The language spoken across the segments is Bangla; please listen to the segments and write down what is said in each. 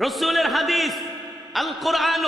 রসুলের হাদিস, আল কোরআন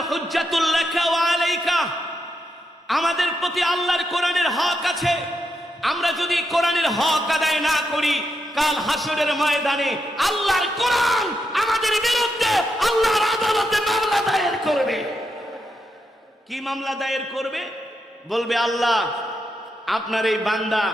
আলাইকা। আমাদের প্রতি আল্লাহর কোরআনের হক আছে। আমরা যদি কোরআনের হক আদায় না করি, কাল হাসরের ময়দানে আল্লাহর কোরআন আমাদের বিরুদ্ধে আল্লাহর আদালতে মামলা দায়ের করবে। কি মামলা দায়ের করবে? বলবে, আল্লাহ, আপনার এই বান্দা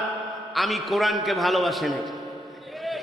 আমি কোরআনকে ভালোবাসে নাই।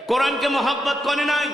কোরআনকে মহাব্বত করে নাই?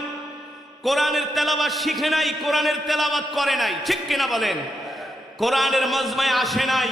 কোরআনের তেলাবাত শিখে নাই, কোরআনের তেলাবাত করে নাই। ঠিক কিনা বলেন? কোরআনের মজমায় আসে নাই,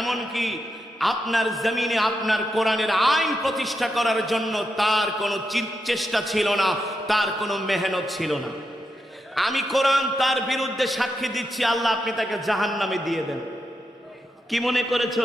এমনকি আপনার জমিনে আপনার কোরআনের আইন প্রতিষ্ঠা করার জন্য তার কোনো চেষ্টা ছিল না, তার কোনো মেহনত ছিল না। আমি কোরআন তার বিরুদ্ধে সাক্ষী দিচ্ছি, আল্লাহ আপনি তাকে জাহান নামে দিয়ে দেন। কি মনে করেছ?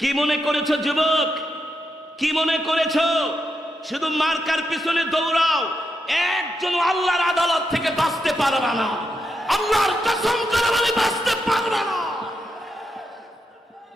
কি মনে করেছ, যুবক? কি মনে করেছ? শুধু মার্কার পিছনে দৌড়াও। একজন আল্লাহর আদালত থেকে বাঁচতে পারবে না। আল্লাহর কসম করে বলে, বাঁচতে পারবে না।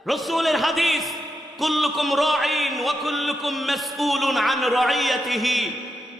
রসুলের হাদিস, কুল্লুকুম রাইন ওয়া কুল্লুকুম মাসউলুন আন রাইয়াতিহি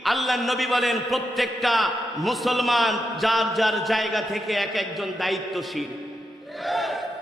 আল্লাহ নবী বলেন, প্রত্যেকটা মুসলমান যার যার জায়গা থেকে এক একজন দায়িত্বশীল।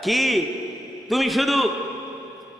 কি? তুমি শুধু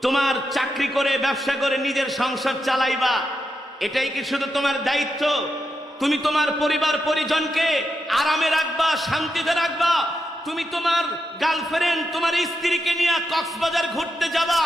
তোমার চাকরি করে, ব্যবসা করে, নিজের সংসার চালাইবা, এটাই কি শুধু তোমার দায়িত্ব? তুমি তোমার পরিবার, পরিজনকে আরামে রাখবা, শান্তিতে রাখবা। তুমি তোমার গার্লফ্রেন্ড তোমার স্ত্রীকে নিয়ে কক্সবাজার ঘুরতে যাবা,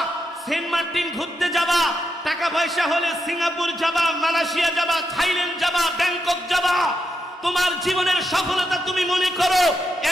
সেন্ট মার্টিন ঘুরতে যাবা, টাকা পয়সা হলে সিঙ্গাপুর যাবা, মালয়েশিয়া যাবা, থাইল্যান্ড যাবা, ব্যাংকক যাবা। তোমার জীবনের সফলতা তুমি মনে করো,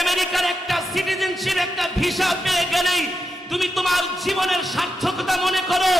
আমেরিকার একটা সিটিজেনশিপ একটা ভিসা পেয়ে গেলেই তুমি তোমার জীবনের সার্থকতা মনে করো।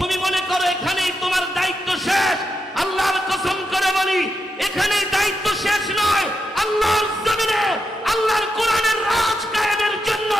তুমি মনে করো এখানেই তোমার দায়িত্ব শেষ। আল্লাহর কসম করে বলি, এখানেই দায়িত্ব শেষ নয়। আল্লাহর জমিনে, আল্লাহর কোরআনের রাজ কায়েমের জন্য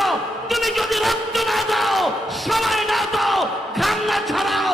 তুমি যদি রক্ত না দাও, সময় না দাও, ঘাম না ছড়াও,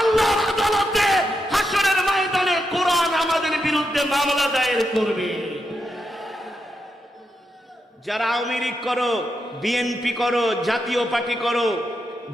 আল্লাহর আদালতে হাসরের ময়দানে কোরআন আমাদের বিরুদ্ধে মামলা দায়ের করবে। যারা আওয়ামী লীগ করো, বিএনপি করো, জাতীয় পার্টি করো,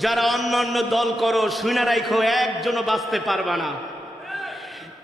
যারা অন্য অন্য দল করো, শুনে রাখো একজনও বাঁচতে পারবা না।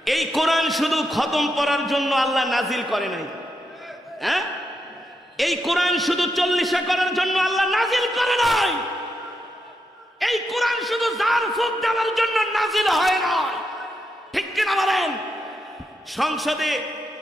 এই কোরআন শুধু খতম করার জন্য আল্লাহ নাজিল করে নাই। হ্যাঁ? এই কোরআন শুধু চল্লিশা করার জন্য আল্লাহ নাজিল করে নাই। এই কোরআন শুধু জার ফুক দেওয়ার জন্য নাজিল হয় না ঠিক কিনা বলেন? সংসদে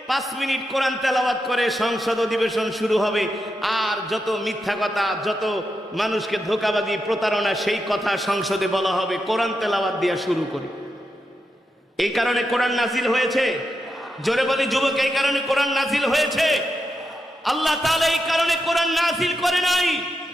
পাঁচ মিনিট কোরআন তেলাওয়াত করে সংসদ অধিবেশন শুরু হবে, আর যত মিথ্যা কথা, যত মানুষকে ধোকাবাজি, প্রতারণা, সেই কথা সংসদে বলা হবে। কোরআন তেলাওয়াত দিয়া শুরু করে। এই কারণে কোরআন নাজিল হয়েছে। জোরে বলি, যুবক, এই কারণে কোরআন নাজিল হয়েছে। আল্লাহ তাআলা এই কারণে কোরআন নাজিল করে নাই।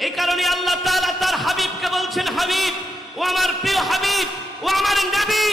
এই কারণে আল্লাহ তাআলা তার হাবিবকে বলছেন, হাবিব, ও আমার প্রিয় হাবিব, ও আমার নবী,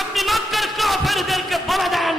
আপনি মক্কার কাফেরদেরকে বলে দেন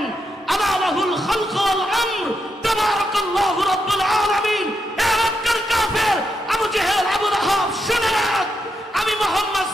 আলাহুল খালক ওয়াল আমর রাব্বুল আলামিন। এ মক্কার কাফের, আবু জেহেল, আবু লাহাব, শুনে আমি মোহাম্মদ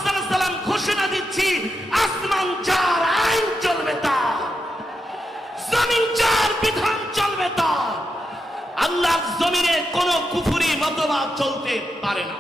আল্লাহ জমিনে কোন কুফুরি, মতবাদ চলতে পারে না।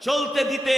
চলতে দিতে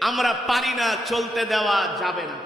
আমরা পারি না, চলতে দেওয়া যাবে না।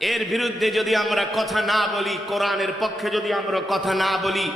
এর বিরুদ্ধে যদি আমরা কথা না বলি, কোরআনের পক্ষে যদি আমরা কথা না বলি,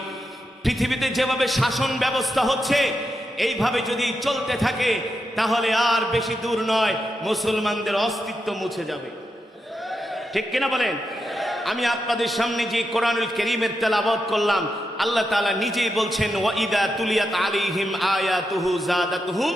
পৃথিবীতে যেভাবে শাসন ব্যবস্থা হচ্ছে, এইভাবে যদি চলতে থাকে, তাহলে আর বেশি দূর নয়, মুসলমানদের অস্তিত্ব মুছে যাবে। ঠিক কিনা বলেন? আমি আপনাদের সামনে যে কোরআনুল করিমের তেলাবত করলাম আল্লাহ তাআলা নিজেই বলছেন ওয়াইদা তুলিয়াত আলাইহিম আয়াতুহু জাদাতুহুম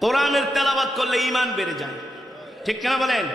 কোরআনের তেলাবাদ করলে ইমান বেড়ে যায়। ঠিক কিনা বলেন?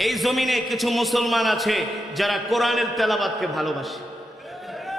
এই জমিনে কিছু মুসলমান আছে যারা কোরআনের তেলাবাদকে ভালোবাসে।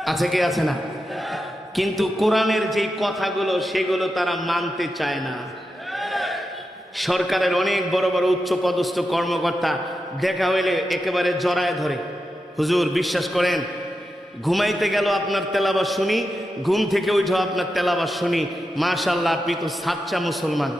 আছে কে আছে না? কিন্তু কোরআনের যেই কথাগুলো, সেগুলো তারা মানতে চায় না। সরকারের অনেক বড় বড় উচ্চ পদস্থ কর্মকর্তা, দেখা হইলে একেবারে জড়ায় ধরে। হুজুর, বিশ্বাস করেন ঘুমাইতে গেল আপনার তেলাবাস শুনি, ঘুম থেকে উঠেও আপনার তেলাবাস শুনি। মাশাল্লাহ আপনি তো সাচ্চা মুসলমান।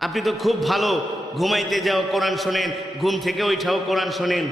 আপনি তো খুব ভালো, ঘুমাইতে যাও, কোরআন শোনেন, ঘুম থেকে উঠাও, কোরআন শোনেন।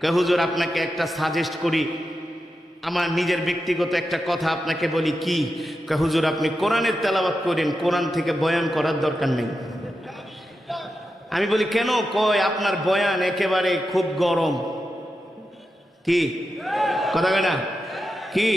কে হুজুর, আপনাকে একটা সাজেস্ট করি। আমার নিজের ব্যক্তিগত একটা কথা আপনাকে বলি, কি? কে হুজুর, আপনি কোরআনের তেলাওয়াত করেন, কোরআন থেকে বয়ান করার দরকার নেই। আমি বলি, কেন? কয়, আপনার বয়ান একেবারে খুব গরম। কি? কথা কয় না? কি?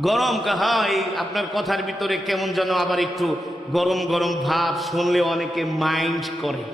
গরম কাহা এই আপনার কথার ভিতরে কেমন যেন আবার একটু গরম গরম ভাব শুনলে অনেকে মাইন্ড করে।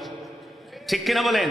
ঠিক কিনা বলেন?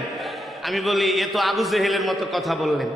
আমি বলি, এ তো আবু জেহেলের মতো কথা বললেন।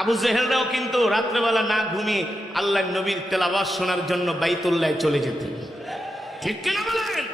আবু জেহেলরাও কিন্তু রাত্রেবেলা না ঘুমিয়ে আল্লাহ নবীর তেলাবাস শোনার জন্য বাইতুল্লায় চলে যেতেন। ঠিক কিনা বলেন?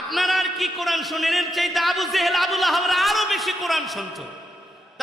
আপনারা আর কি কোরআন শোনেন? চাইতে আবু জেহেল আবুল আহরা আরও বেশি কোরআন শুনত।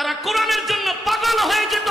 তারা কোরআনের জন্য পাগল হয়ে যেত,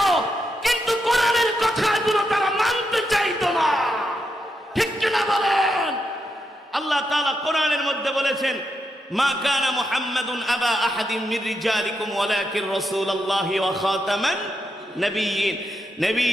কিন্তু কোরআনের কথাগুলো তারা মানতে চাইত না। ঠিক কিনা বলেন? আল্লাহ তাআলা কোরআনের মধ্যে বলেছেন, মা কানা মুহাম্মাদুন আবা আহাদিম মির রিজালিকুম ওয়ালাকিন রাসূলুল্লাহি ওয়া খাতামান নবিয়্যিন। নবী,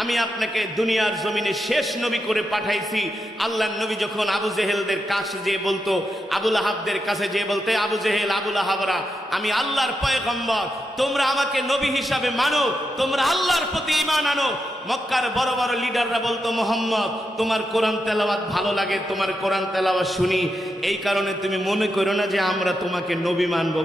আমি আপনাকে দুনিয়ার জমিনে শেষ নবী করে পাঠাইছি। আল্লাহর নবী যখন আবু জেহেলদের কাছে যে বলতো, আবুল আহাবদের কাছে যে বলতে, আবু জেহেল, আবুল আহাবরা, আমি আল্লাহর পয়গম্বর তোমরা আমাকে নবী হিসাবে মানো, তোমরা আল্লাহর প্রতি ঈমান আনো। মক্কার বড় বড় লিডাররা বলতো, মোহাম্মদ, তোমার কোরআন তেলাওয়াত ভালো লাগে, তোমার কোরআন তেলাওয়াত শুনি। এই কারণে তুমি মনে করো না যে আমরা তোমাকে নবী মানবো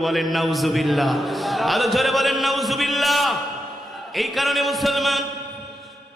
বলেন, নাউজুবিল্লাহ। আরও জোরে বলেন, নাউজুবিল্লাহ। এই কারণে মুসলমান,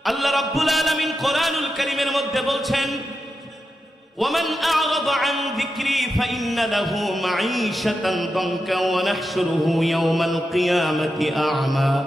আল্লাহ রাব্বুল আলামিন কোরআনুল কারীমের মধ্যে বলছেন ومن أعرض عن ذكري فإن له معيشة ضنكا ونحشره يوم القيامة أعمى.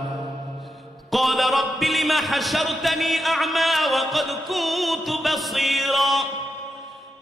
قال رب لم حشرتني أعمى وقد كنت بصيرا.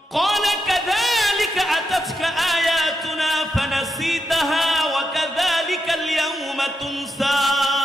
قال كذلك أتتك آياتنا فنسيتها وكذلك اليوم تنسى.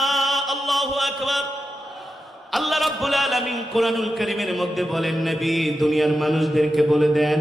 আল্লাহ রাব্বুল আলামিন কোরআনুল কারীমের মধ্যে বলেন, নবী, দুনিয়ার মানুষদেরকে বলে দেন,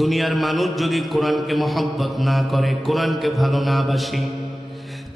দুনিয়ার মানুষ যদি কোরআনকে মহব্বত না করে, কোরআনকে ভালো না বাসি,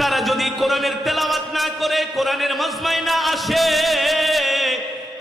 তারা যদি কোরআনের তেলাওয়াত না করে, কোরআনের মজমায় না আসে,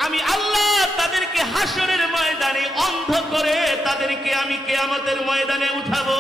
আমি আল্লাহ তাদেরকে হাসরের ময়দানে অন্ধ করে তাদেরকে আমি কেয়ামতের ময়দানে উঠাবো।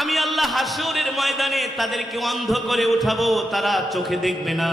আমি আল্লাহ হাসুরের ময়দানে তাদেরকে অন্ধ করে উঠাবো, তারা চোখে দেখবে না।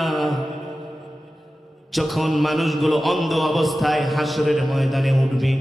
যখন মানুষগুলো অন্ধ অবস্থায় হাসরের ময়দানে উঠবে,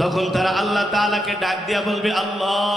তখন তারা আল্লাহ তাআলাকে ডাক দিয়া বলবে, আল্লাহ,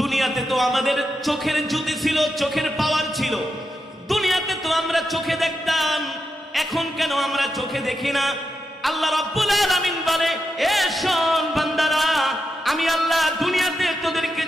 দুনিয়াতে তো আমাদের চোখের জুতি ছিল, চোখের পাওয়ার ছিল। দুনিয়াতে তো আমরা চোখে দেখতাম, এখন কেন আমরা চোখে দেখি না? আল্লাহ রাব্বুল আলামিন বলে, এ শোন বান্দারা, আমি আল্লাহ দুনিয়াতে তোদেরকে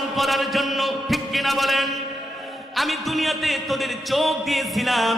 কোরআন পড়ার জন্য, ঠিক কিনা বলেন? আমি দুনিয়াতে তোদের চোখ দিয়েছিলাম,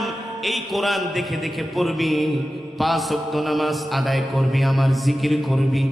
এই কোরআন দেখে দেখে পড়বি, পাঁচ ওয়াক্ত নামাজ আদায় করবি, আমার জিকির করবি,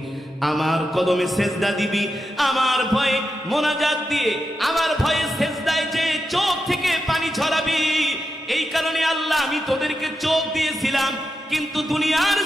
আমার কদমে সেজদা দিবি, আমার ভয়ে মোনাজাত দিয়ে, আমার ভয়ে সেজদায় যে চোখ থেকে পানি ছড়াবি, এই কারণে আল্লাহ আমি তোদেরকে চোখ দিয়েছিলাম, কিন্তু দুনিয়ার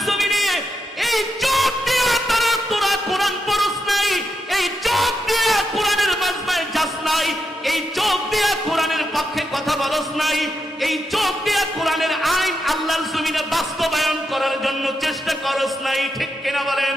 জমিনে বাস্তবায়ন করার জন্য চেষ্টা করস নাই, ঠিক কিনা বলেন?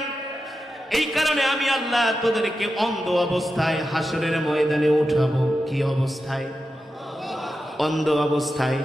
এই কারণে আমি আল্লাহ তোদেরকে অন্ধ অবস্থায় হাসরের ময়দানে উঠাবো। কি অবস্থায়? অন্ধ অবস্থায়।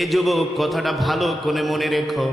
এ যুবক, কথাটা ভালো করে মনে রেখো।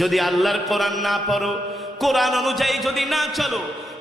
যদি আল্লাহর কোরআন না পড়ো, কোরআন অনুযায়ী যদি না চলো,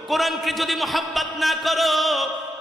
কোরআনকে যদি মোহাব্বত না করো,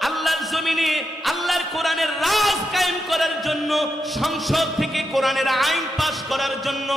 আল্লাহর জমিনে আল্লাহর কোরআনের রাজ কায়েম করার জন্য, সংসদ থেকে কোরআনের আইন পাশ করার জন্য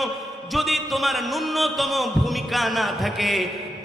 যদি তোমার ন্যূনতম ভূমিকা না থাকে,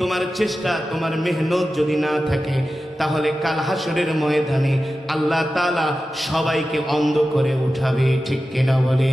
তোমার চেষ্টা, তোমার মেহনত যদি না থাকে, তাহলে কাল হাসরের ময়দানে আল্লাহ তাআলা সবাইকে অন্ধ করে উঠাবে, ঠিক কিনা বলে?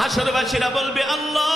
হাসরবাসীরা বলবে, আল্লাহ,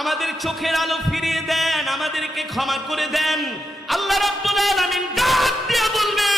আমাদের চোখের আলো ফিরিয়ে দেন, আমাদেরকে ক্ষমা করে দেন। আল্লাহ রাব্বুল আলামিন ডাক দিয়ে বলবে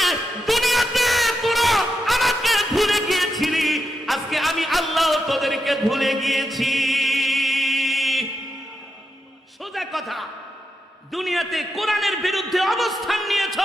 আল্লাহ তোদেরকে ভুলে গিয়েছি। সোজা কথা, দুনিয়াতে কোরআনের বিরুদ্ধে অবস্থান নিয়েছ।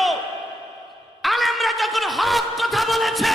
আলেমরা যখন হক কথা বলেছে,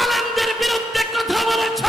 আলেমদের বিরুদ্ধে কথা বলেছ।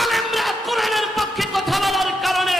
আলেমরা কোরআনের পক্ষে কথা বলার কারণে,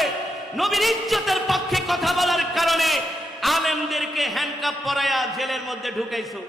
নবীর ইজ্জতের পক্ষে কথা বলার কারণে আলেমদেরকে হ্যান্ডকাপ পরায়া জেলের মধ্যে ঢুকাইছো।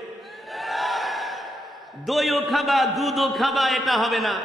দইও খাবা, দুধও খাবা, এটা হবে না।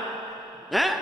হ্যাঁ?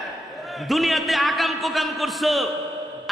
দুনিয়াতে আকাম কোকাম করছ,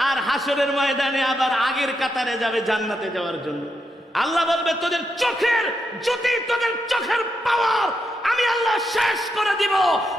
আর হাসরের ময়দানে আবার আগের কাতারে যাবে জান্নাতে যাওয়ার জন্য। আল্লাহ বলবে, তোদের চোখের যদি তোদের চোখের পাওয়ার আমি আল্লাহ শেষ করে দিব।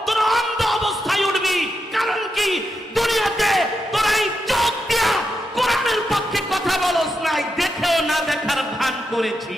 তোরা অন্ধ অবস্থায় উঠবি। কারণ কি? দুনিয়াতে তোরা এই চোখ দিয়া কোরআনের পক্ষে কথা বলস নাই, দেখেও না দেখার ভান করেছি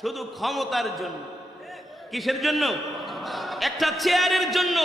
শুধু ক্ষমতার জন্য। কিসের জন্য? একটা চেয়ারের জন্য,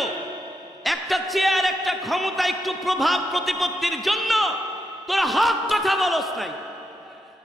একটা চেয়ার, একটা ক্ষমতা, একটু প্রভাব প্রতিপত্তির জন্য তোরা হক কথা বলস নাই।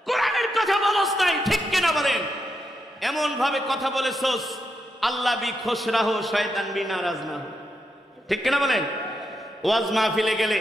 কোরআনের কথা বলস নাই, ঠিক কিনা বলেন? এমন ভাবে কথা বলেছস, আল্লাহ বি খোশ রাহো, শয়তান বি নারাজ না। ঠিক কিনা বলেন? ওয়াজ মাহফিলে গেলে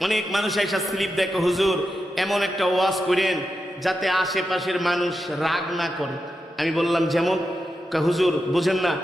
অনেক মানুষ এসে স্লিপ দেখো, হুজুর, এমন একটা ওয়াজ করেন যাতে আশেপাশের মানুষ রাগ না করে। আমি বললাম, যেমন? হুজুর, বুঝেন না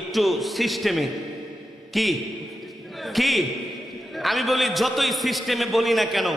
একটু সিস্টেমে কি? কি? আমি বলি, যতই সিস্টেমে বলি না কেন,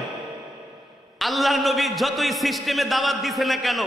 আল্লাহর নবী যতই সিস্টেমে দাওয়াত দিছে না কেন,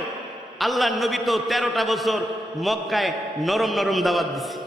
আল্লাহর নবী তো তেরোটা বছর মক্কায় নরম নরম দাওয়াত দিছে।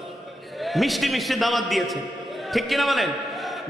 মিষ্টি মিষ্টি দাওয়াত দিয়েছে। ঠিক কিনা বলেন?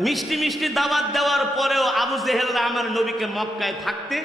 মিষ্টি মিষ্টি দাওয়াত দেওয়ার পরেও আবু জেহেলরা আমার নবীকে মক্কায় থাকতে,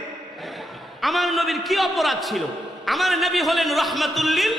আমার নবীর কি অপরাধ ছিল? আমার নবী হলেন রহমাতুল্লিল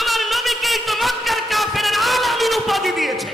আমার নবীকেই তো মক্কার কাফেরের আলামিন উপাধি দিয়েছে।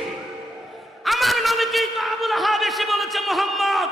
আমার নবীকেই তো আবুল আহাব এসে বলেছে, মোহাম্মদ,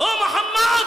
ও মোহাম্মদ,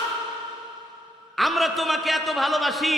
আমরা তোমাকে এত ভালোবাসি,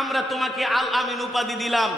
আমরা তোমাকে আল আমিন উপাধি দিলাম।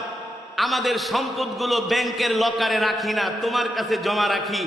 আমাদের সম্পদগুলো ব্যাংকের লকারে রাখি না, তোমার কাছে জমা রাখি।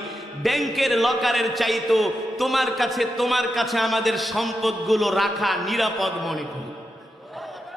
ব্যাংকের লকারের চাইতো তোমার কাছে তোমার কাছে আমাদের সম্পদগুলো রাখা নিরাপদ মনে করি।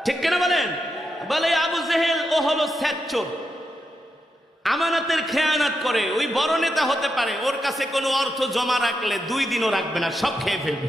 ঠিক কেনা বলেন? বলে, আবু জেহেল, ও হলো স্যাচ্চোর আমানতের খেয়ানাত করে, ওই বড় নেতা হতে পারে, ওর কাছে কোনো অর্থ জমা রাখলে দুই দিনও রাখবে না, সব খেয়ে ফেলবে।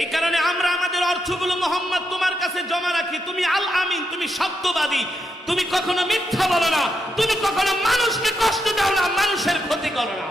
এই কারণে আমরা আমাদের অর্থগুলো, মোহাম্মদ, তোমার কাছে জমা রাখি। তুমি আল আমিন তুমি সত্যবাদী। তুমি কখনো মিথ্যা বলো না। তুমি কখনো মানুষকে কষ্ট দাও না, মানুষের ক্ষতি করো না।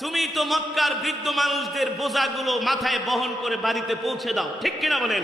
তুমি তো মক্কার বৃদ্ধ মানুষদের বোঝাগুলো মাথায় বহন করে বাড়িতে পৌঁছে দাও, ঠিক কিনা বলেন?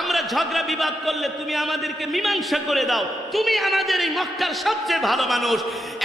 আমরা ঝগড়া বিবাদ করলে তুমি আমাদেরকে মীমাংসা করে দাও। তুমি আমাদের এই মক্কার সবচেয়ে ভালো মানুষ।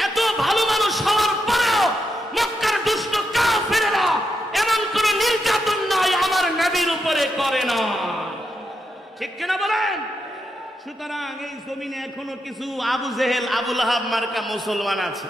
এত ভালো মানুষ হওয়ার পরেও মক্কার দুষ্ট কাউ ফেরে না। এমন কোন নির্যাতন নয় আমার নবীর উপরে করে না। ঠিক কিনা বলেন? সুতরাং এই জমিনে এখনও কিছু আবু জেহেল, আবুল আহাব মার্কা মুসলমান আছে।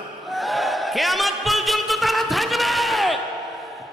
কেয়ামত পর্যন্ত তারা থাকবে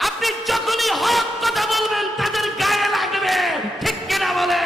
আপনি যখনই হক কথা বলবেন তাদের গায়ে লাগবে ঠিক কিনা বলে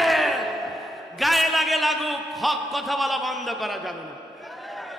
গায়ে লাগে লাগুক হক কথা বলা বন্ধ করা যাবে না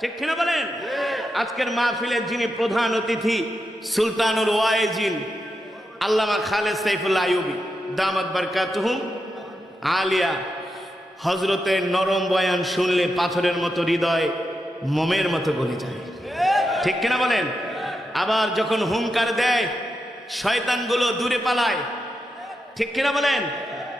ঠিক কিনা বলেন? আজকের মাহফিলের যিনি প্রধান অতিথি, সুলতানুল ওয়াইজিন, আল্লামা খালেদ সাইফুল্লাহ আইয়ুবী, দামাত বারকাতুহুম, আলিয়া হজরতের নরম বয়ান শুনলে পাথরের মতো হৃদয় মোমের মতো গলে যায়। ঠিক কিনা বলেন? আবার যখন হুঙ্কার দেয়, শয়তানগুলো দূরে পালায়। ঠিক কিনা বলেন?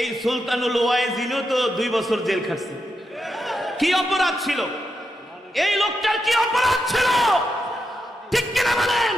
এই সুলতানুল ওয়াইজিনও তো দুই বছর জেল খাটছে। কি অপরাধ ছিল? এই লোকটার কি অপরাধ ছিল? ঠিক কিনা বলেন?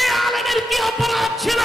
এই আলেমের কি অপরাধ ছিল?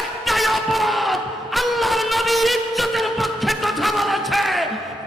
একটাই অপরাধ, আল্লাহর নবীর ইজ্জতের পক্ষে কথা বলেছে,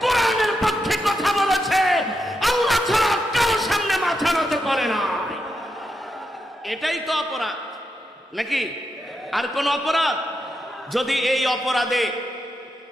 কোরআনের পক্ষে কথা বলেছে। আল্লাহ ছাড়া কারও সামনে মাথা নত করে না এটাই তো অপরাধ, নাকি? আর কোন অপরাধ? যদি এই অপরাধে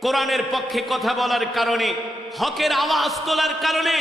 কোরআনের পক্ষে কথা বলার কারণে, হকের আওয়াজ তোলার কারণে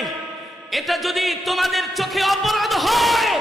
এটা যদি তোমাদের চোখে অপরাধ হয়,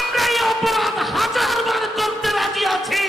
আমরা এই অপরাধ হাজার বার করতে রাজি আছি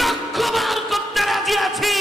লক্ষ বার করতে রাজি আছি।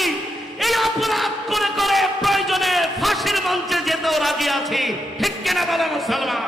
এই অপরাধ করে করে প্রয়োজনে ফাঁসির মঞ্চে যেতেও রাজি আছি। ঠিক কেনা বলে মুসলমান?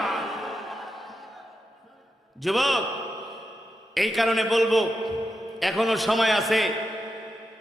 যুবক, এই কারণে বলব, এখনও সময় আছে,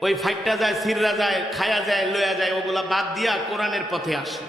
ওই ফাইটটা যায়, সিররা যায়, খায়া যায়, লয়া যায়, ওগুলা বাদ দিয়া কোরআনের পথে আসে।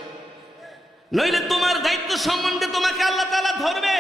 নইলে তোমার দায়িত্ব সম্বন্ধে তোমাকে আল্লাহ তাআলা ধরবে।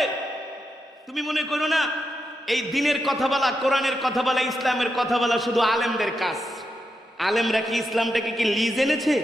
তুমি মনে করো না, এই দিনের কথা বলা, কোরআনের কথা বলা, ইসলামের কথা বলা শুধু আলেমদের কাজ। আলেমরা কি ইসলামটাকে কি লিজ এনেছে?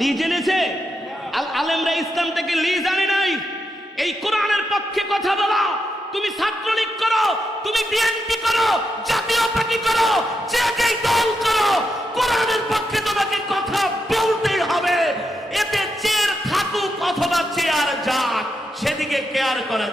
লিজ এনেছে? আল আলেমরা ইসলামটাকে লিজ আনে নাই? এই কোরআনের পক্ষে কথা বলা, তুমি ছাত্রলীগ করো, তুমি বিএনপি করো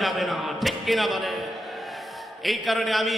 যাবে না, ঠিক কিনা বলে? এই কারণে আমি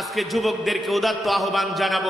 আজকে যুবকদেরকে উদাত্ত আহ্বান জানাব।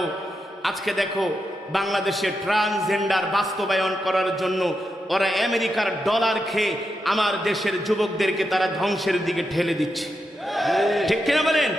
আজকে দেখো, বাংলাদেশে ট্রান্সজেন্ডার বাস্তবায়ন করার জন্য ওরা আমেরিকার ডলার খেয়ে আমার দেশের যুবকদেরকে তারা ধ্বংসের দিকে ঠেলে দিচ্ছে। ঠিক কিনা বলেন?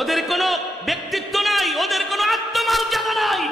ওদের কোনো ব্যক্তিত্ব নাই, ওদের কোনো আত্মমর্যাদা নাই।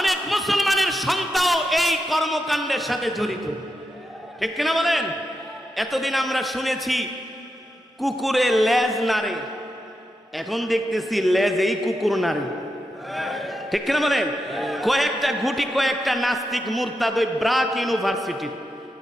অনেক মুসলমানের সন্তান এই কর্মকাণ্ডের সাথে জড়িত। ঠিক কিনা বলেন? এতদিন আমরা শুনেছি কুকুরে লেজ নাড়ে। এখন দেখতেছি লেজ এই কুকুর নাড়ে। ঠিক কিনা বলেন? কয়েকটা গুটি কয়েকটা নাস্তিক মুরতাদ ওই ব্রাক ইউনিভার্সিটির।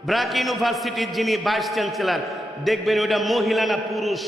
ব্রাক ইউনিভার্সিটির যিনি ভাইস চ্যান্সেলর, দেখবেন ওটা মহিলা না পুরুষ?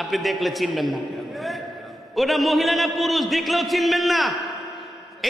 আপনি দেখলে চিনবেন না। ওটা মহিলা না পুরুষ দেখলেও চিনবেন না।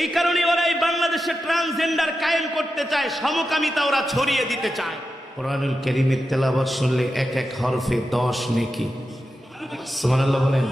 এই কারণে ওরা এই বাংলাদেশে ট্রান্সজেন্ডার কায়েম করতে চায়, সমকামিতা ওরা ছড়িয়ে দিতে চায়। কোরআনুল করিমের তেলাবাত শুনলে এক এক হরফে দশ নেকি। সুবহানাল্লাহ বলেন।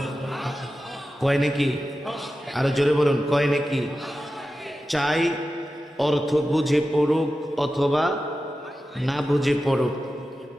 কয় নাকি? আরও জোরে বলুন, কয় নাকি? চাই অর্থ বুঝে পড়ুক অথবা না বুঝে পড়ুক।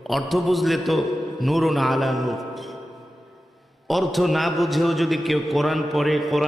অর্থ বুঝলে তো নুরুন আলা নূর। অর্থ না বুঝেও যদি কেউ কোরআন পড়ে, কোরআন